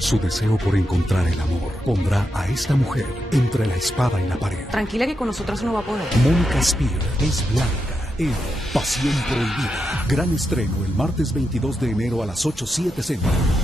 Su deseo por encontrar el amor pondrá a esta mujer entre la espada y la pared. Tranquila que con nosotros no va a poder. Mónica Spear es blanca en Pasión Prohibida. Gran estreno el martes 22 de enero a las 8.7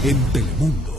en Telemundo.